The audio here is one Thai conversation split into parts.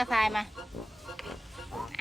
กับทรายมา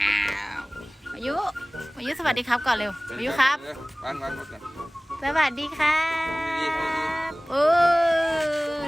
อ้าวอายุอายุสวัสดีครับก่อนเร็วอายุครับวางวางรถก่อนสวัสดีค่ะดีๆดีโอ้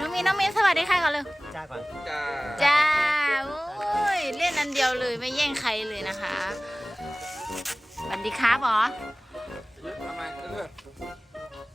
น้องมีนน้องมีนสวัสดีค่ะก่อนเร็วจ้าก่อนจ้าจ้าโอ้ยเล่นอันเดียวเลยไม่แย่งใครเลยนะคะสวัสดีครับหรออะไมเรื่อย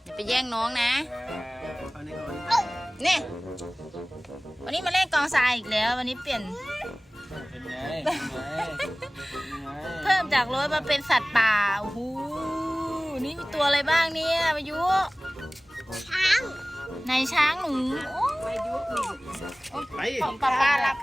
อย่าไปแย่งน้องนะเนี่เอานี่นี่วันนี้มาเล่นกองทรายอีกแล้ว วันนี้เปลี่ยน เป็นไงเป็นไงเป็นไงเพิ่มจากรถมาเป็นสัตว์ป่าโอ้โหนี่มีตัวอะไรบ้างเนี่ยพายุช้างในช้างหนูโอ้ไปของป้าป้ารับ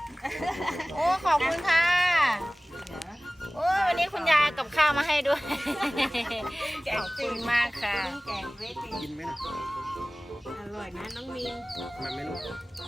โอ้ขอบคุณค่ะโอ้ยวันนี้คุณยายกับข้าวมาให้ด้วย ขอบคุณมากค่ะ แกงเวทีกินไหมนะอร่อยนะน้องมีนมันไม่รู้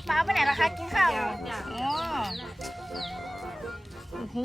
ป้าไปไหนล่ะคะกินข้าวเดี๋ยวจะอ๋อโอ้โห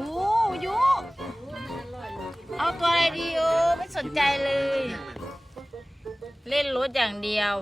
ยุอร่อยเลยเอาตัวอะไรดีโอไม่สนใจเลย เล่นรถอย่างเดียว